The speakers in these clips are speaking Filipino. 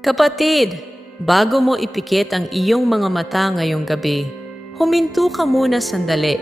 Kapatid, bago mo ipikit ang iyong mga mata ngayong gabi, huminto ka muna sandali.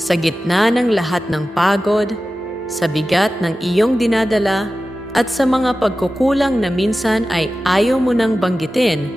Sa gitna ng lahat ng pagod, sa bigat ng iyong dinadala, at sa mga pagkukulang na minsan ay ayaw mo nang banggitin,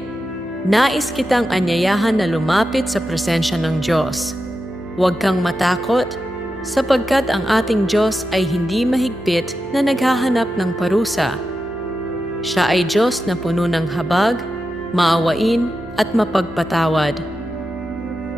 nais kitang anyayahan na lumapit sa presensya ng Diyos. Huwag kang matakot, sapagkat ang ating Diyos ay hindi mahigpit na naghahanap ng parusa. Siya ay Diyos na puno ng habag, maawain at mapagpatawad.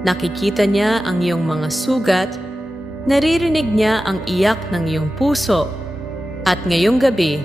Nakikita niya ang iyong mga sugat, naririnig niya ang iyak ng iyong puso, at ngayong gabi,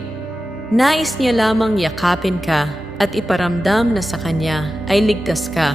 nais niya lamang yakapin ka at iparamdam na sa Kanya ay ligtas ka.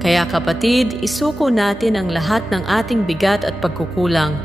Kaya kapatid, isuko natin ang lahat ng ating bigat at pagkukulang.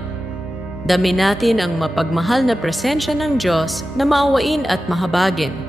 Dami natin ang mapagmahal na presensya ng Diyos na maawain at mahabagin.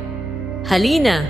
Halina!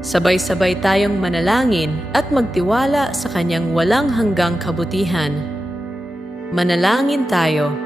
Sabay-sabay tayong manalangin at magtiwala sa Kanyang walang hanggang kabutihan. Manalangin tayo.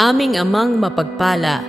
Aming amang mapagpala,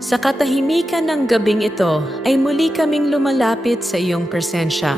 sa katahimikan ng gabing ito ay muli kaming lumalapit sa iyong presensya.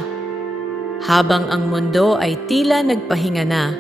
Habang ang mundo ay tila nagpahinga na,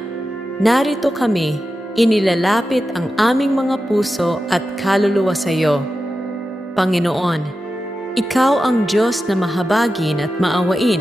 narito kami, inilalapit ang aming mga puso at kaluluwa sa iyo. Panginoon, ikaw ang Diyos na mahabagin at maawain,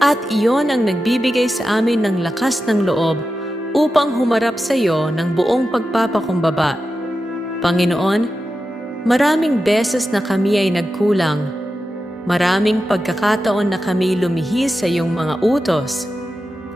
at iyon ang nagbibigay sa amin ng lakas ng loob upang humarap sa iyo ng buong pagpapakumbaba. Panginoon, maraming beses na kami ay nagkulang. Maraming pagkakataon na kami lumihis sa iyong mga utos.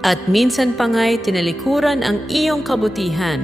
At minsan pa nga'y tinalikuran ang iyong kabutihan.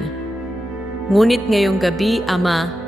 Ngunit ngayong gabi, Ama,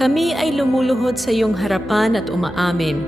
kami ay lumuluhod sa iyong harapan at umaamin.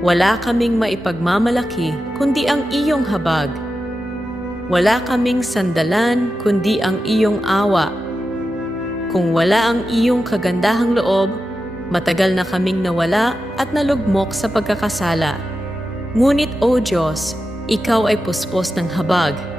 Wala kaming maipagmamalaki kundi ang iyong habag. Wala kaming sandalan kundi ang iyong awa. Kung wala ang iyong kagandahang loob, matagal na kaming nawala at nalugmok sa pagkakasala. Ngunit o Diyos, Ikaw ay puspos ng habag.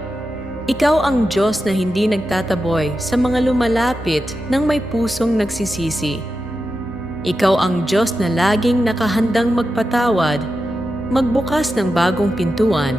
Ikaw ang Diyos na hindi nagtataboy sa mga lumalapit ng may pusong nagsisisi. Ikaw ang Diyos na laging nakahandang magpatawad, magbukas ng bagong pintuan,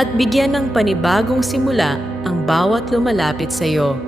at bigyan ng panibagong simula ang bawat lumalapit sa iyo.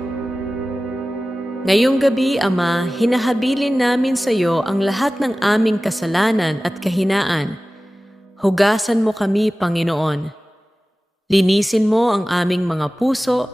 Ngayong gabi, Ama, hinahabilin namin sa iyo ang lahat ng aming kasalanan at kahinaan. Hugasan mo kami, Panginoon. Linisin mo ang aming mga puso,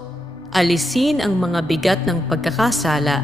alisin ang mga bigat ng pagkakasala,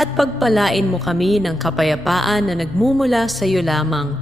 at pagpalain mo kami ng kapayapaan na nagmumula sa iyo lamang.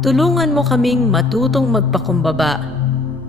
Tulungan mo kaming matutong magpakumbaba,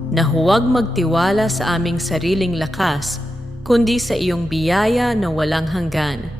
na huwag magtiwala sa aming sariling lakas, kundi sa iyong biyaya na walang hanggan.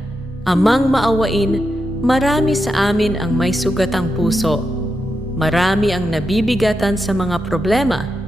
Amang maawain, marami sa amin ang may sugatang puso. Marami ang nabibigatan sa mga problema.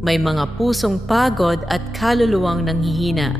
May mga pusong pagod at kaluluwang nanghihina.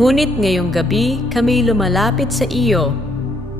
Ngunit ngayong gabi kami lumalapit sa iyo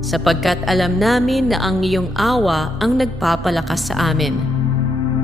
sapagkat alam namin na ang iyong awa ang nagpapalakas sa amin.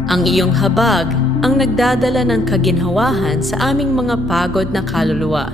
Ang iyong habag ang nagdadala ng kaginhawahan sa aming mga pagod na kaluluwa.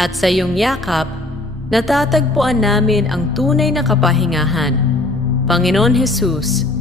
At sa iyong yakap, natatagpuan namin ang tunay na kapahingahan. Panginoon Jesus,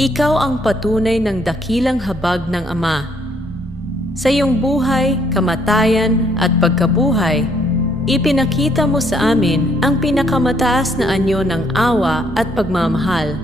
ikaw ang patunay ng dakilang habag ng Ama. Sa iyong buhay, kamatayan at pagkabuhay, ipinakita mo sa amin ang pinakamataas na anyo ng awa at pagmamahal.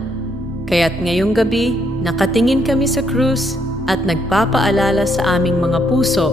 Kaya't ngayong gabi, nakatingin kami sa krus at nagpapaalala sa aming mga puso.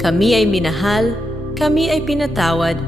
Kami ay minahal, kami ay pinatawad,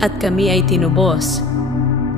at kami ay tinubos.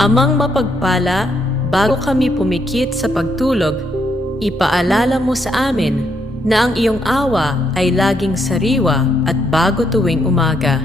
Amang mapagpala, bago kami pumikit sa pagtulog, ipaalala mo sa amin na ang iyong awa ay laging sariwa at bago tuwing umaga.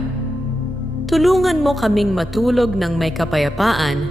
Tulungan mo kaming matulog ng may kapayapaan,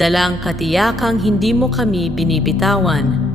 dalang katiyakang hindi mo kami binibitawan.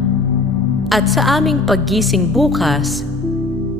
At sa aming paggising bukas,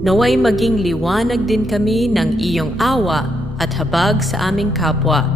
naway maging liwanag din kami ng iyong awa at habag sa aming kapwa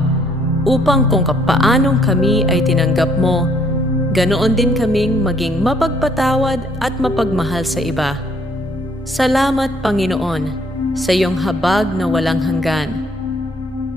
upang kung paanong kami ay tinanggap mo, ganoon din kaming maging mapagpatawad at mapagmahal sa iba. Salamat Panginoon sa iyong habag na walang hanggan.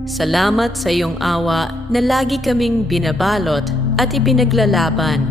Salamat sa iyong awa na lagi kaming binabalot at ipinaglalaban.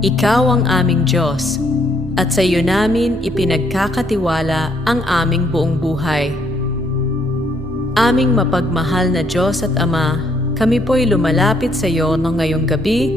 Ikaw ang aming Diyos, at sa iyo namin ipinagkakatiwala ang aming buong buhay. Aming mapagmahal na Diyos at Ama, kami po'y lumalapit sa iyo ng ngayong gabi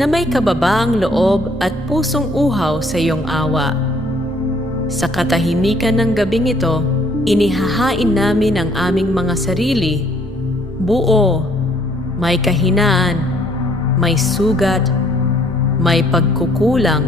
na may kababaang loob at pusong uhaw sa iyong awa. Sa katahimikan ng gabing ito, inihahain namin ang aming mga sarili, buo, may kahinaan, may sugat, may pagkukulang,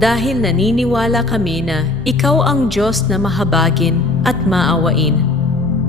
dahil naniniwala kami na Ikaw ang Diyos na mahabagin at maawain.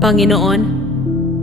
Panginoon,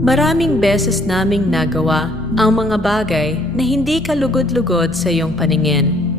maraming beses naming nagawa ang mga bagay na hindi kalugod-lugod sa iyong paningin.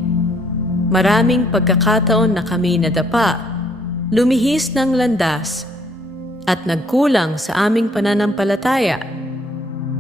Maraming pagkakataon na kami nadapa, lumihis ng landas, at nagkulang sa aming pananampalataya.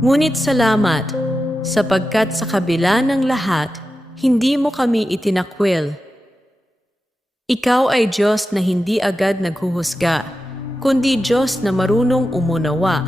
Ngunit salamat, sapagkat sa kabila ng lahat, hindi mo kami itinakwil. Ikaw ay Diyos na hindi agad naghuhusga, kundi Diyos na marunong umunawa,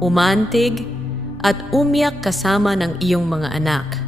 umantig, at umiyak kasama ng iyong mga anak.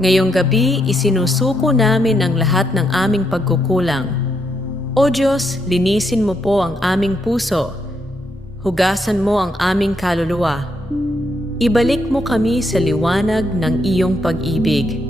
Ngayong gabi, isinusuko namin ang lahat ng aming pagkukulang. O Diyos, linisin mo po ang aming puso. Hugasan mo ang aming kaluluwa. Ibalik mo kami sa liwanag ng iyong pag-ibig.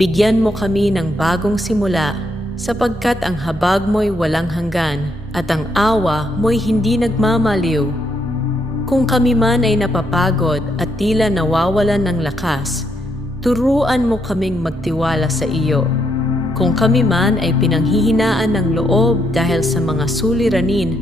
Bigyan mo kami ng bagong simula sapagkat ang habag mo'y walang hanggan at ang awa mo'y hindi nagmamaliw. Kung kami man ay napapagod at tila nawawalan ng lakas, turuan mo kaming magtiwala sa iyo. Kung kami man ay pinanghihinaan ng loob dahil sa mga suliranin,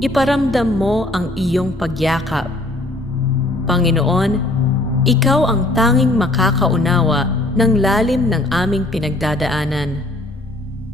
iparamdam mo ang iyong pagyakap. Panginoon, Ikaw ang tanging makakaunawa ng lalim ng aming pinagdadaanan.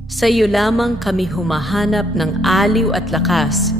Sa iyo lamang kami humahanap ng aliw at lakas.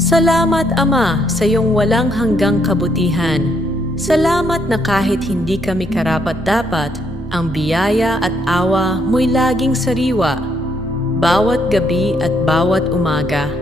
Salamat Ama sa iyong walang hanggang kabutihan. Salamat na kahit hindi kami karapat-dapat, ang biyaya at awa mo'y laging sariwa, bawat gabi at bawat umaga.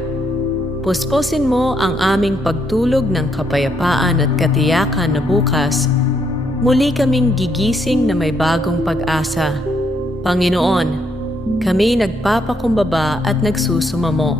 Pusposin mo ang aming pagtulog ng kapayapaan at katiyakan na bukas, muli kaming gigising na may bagong pag-asa. Panginoon, kami nagpapakumbaba at nagsusumamo.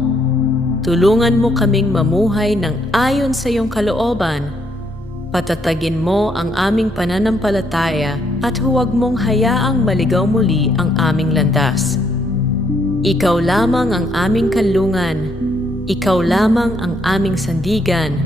Tulungan mo kaming mamuhay ng ayon sa iyong kalooban. Patatagin mo ang aming pananampalataya at huwag mong hayaang maligaw muli ang aming landas. Ikaw lamang ang aming kanlungan, ikaw lamang ang aming sandigan,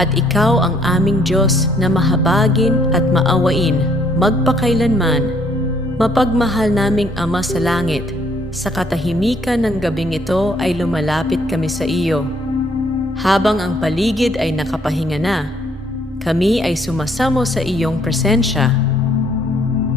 at ikaw ang aming Diyos na mahabagin at maawain magpakailanman. Mapagmahal naming Ama sa langit, sa katahimikan ng gabing ito ay lumalapit kami sa iyo. Habang ang paligid ay nakapahinga na, kami ay sumasamo sa iyong presensya.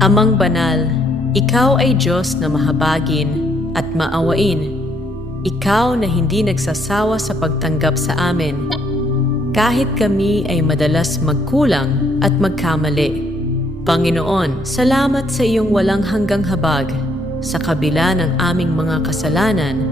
Amang banal, ikaw ay Diyos na mahabagin at maawain. Ikaw na hindi nagsasawa sa pagtanggap sa amin. Kahit kami ay madalas magkulang at magkamali. Panginoon, salamat sa iyong walang hanggang habag. Sa kabila ng aming mga kasalanan,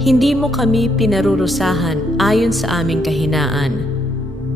hindi mo kami pinarurusahan ayon sa aming kahinaan.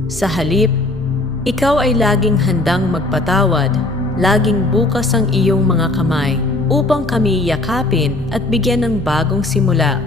Sa halip, ikaw ay laging handang magpatawad, laging bukas ang iyong mga kamay upang kami yakapin at bigyan ng bagong simula.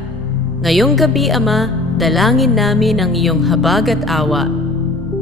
Ngayong gabi, Ama, dalangin namin ang iyong habag at awa.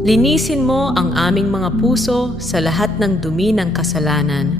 Linisin mo ang aming mga puso sa lahat ng dumi ng kasalanan.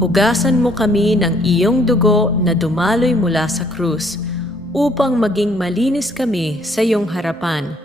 Hugasan mo kami ng iyong dugo na dumaloy mula sa krus upang maging malinis kami sa iyong harapan.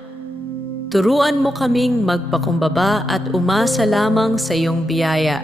Turuan mo kaming magpakumbaba at umasa lamang sa iyong biyaya.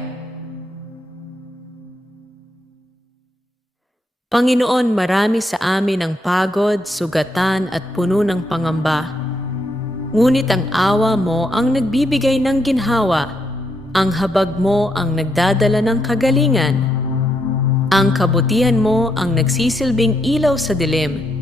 Panginoon, marami sa amin ang pagod, sugatan at puno ng pangamba. Ngunit ang awa mo ang nagbibigay ng ginhawa, ang habag mo ang nagdadala ng kagalingan, ang kabutihan mo ang nagsisilbing ilaw sa dilim.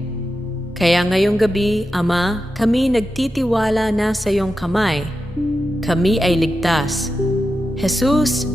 Kaya ngayong gabi, Ama, kami nagtitiwala na sa iyong kamay. Kami ay ligtas. Jesus,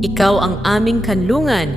Ikaw ang aming kanlungan.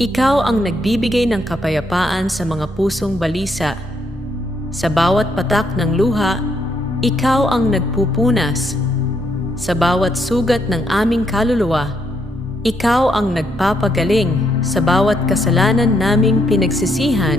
Ikaw ang nagbibigay ng kapayapaan sa mga pusong balisa. Sa bawat patak ng luha, ikaw ang nagpupunas. Sa bawat sugat ng aming kaluluwa, Ikaw ang nagpapagaling sa bawat kasalanan naming pinagsisihan.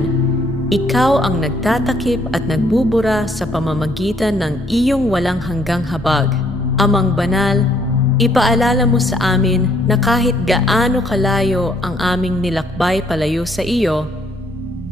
Ikaw ang nagtatakip at nagbubura sa pamamagitan ng iyong walang hanggang habag. Amang banal, ipaalala mo sa amin na kahit gaano kalayo ang aming nilakbay palayo sa iyo,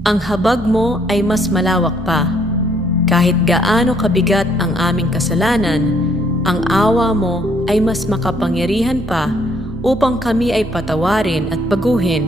ang habag mo ay mas malawak pa. Kahit gaano kabigat ang aming kasalanan, ang awa mo ay mas makapangyarihan pa upang kami ay patawarin at baguhin.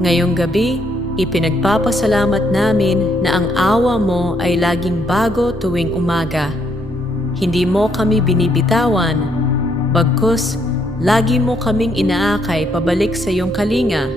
Ngayong gabi, ipinagpapasalamat namin na ang awa mo ay laging bago tuwing umaga. Hindi mo kami binibitawan, bagkus lagi mo kaming inaakay pabalik sa iyong kalinga.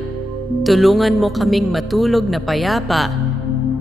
Tulungan mo kaming matulog na payapa,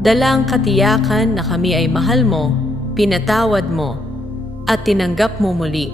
dalang katiyakan na kami ay mahal mo, pinatawad mo, at tinanggap mo muli.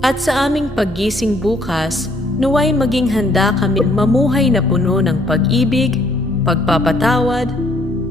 At sa aming paggising bukas, nuway maging handa kaming mamuhay na puno ng pag-ibig, pagpapatawad,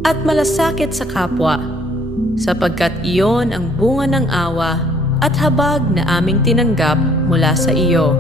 at malasakit sa kapwa, sapagkat iyon ang bunga ng awa at habag na aming tinanggap mula sa iyo.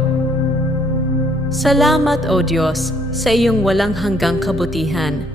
Salamat, O Diyos, sa iyong walang hanggang kabutihan.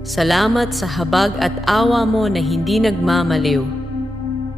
Salamat sa habag at awa mo na hindi nagmamaliw.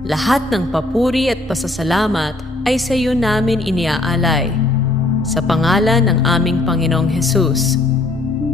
Lahat ng papuri at pasasalamat ay sa iyo namin iniaalay. Sa pangalan ng aming Panginoong Hesus.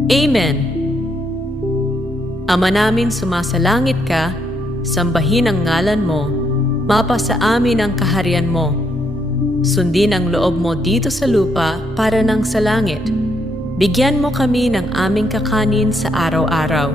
Amen. Ama namin sumasalangit ka, sambahin ang ngalan mo, mapasa amin ang kaharian mo. Sundin ang loob mo dito sa lupa para nang sa langit. Bigyan mo kami ng aming kakanin sa araw-araw.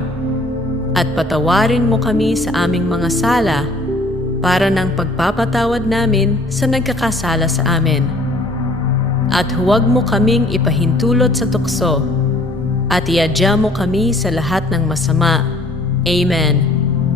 At patawarin mo kami sa aming mga sala para ng pagpapatawad namin sa nagkakasala sa amin. At huwag mo kaming ipahintulot sa tukso at iadya mo kami sa lahat ng masama. Amen.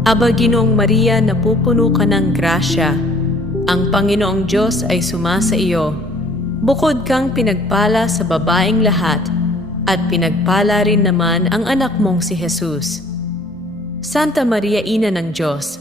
Aba Ginoong Maria, napupuno ka ng grasya. Ang Panginoong Diyos ay sumasa iyo. Bukod kang pinagpala sa babaeng lahat, at pinagpala rin naman ang anak mong si Jesus. Santa Maria, Ina ng Diyos,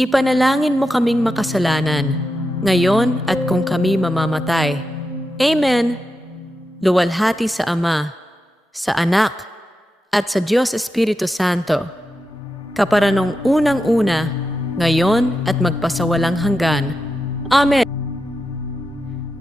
ipanalangin mo kaming makasalanan, ngayon at kung kami mamamatay. Amen. Luwalhati sa Ama, sa Anak, at sa Diyos Espiritu Santo, kaparanong unang-una, ngayon at magpasawalang hanggan. Amen.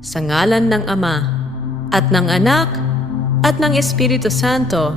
Sa ngalan ng Ama, at ng Anak, at ng Espiritu Santo.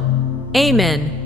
Amen.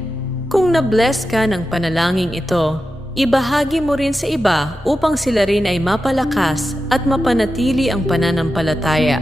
Kung na-bless ka ng panalangin ito, ibahagi mo rin sa iba upang sila rin ay mapalakas at mapanatili ang pananampalataya.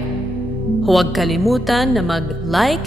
Huwag kalimutan na mag-like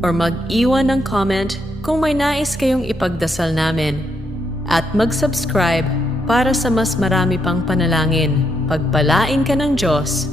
or mag-iwan ng comment kung may nais kayong ipagdasal namin. At mag-subscribe para sa mas marami pang panalangin. Pagpalain ka ng Diyos.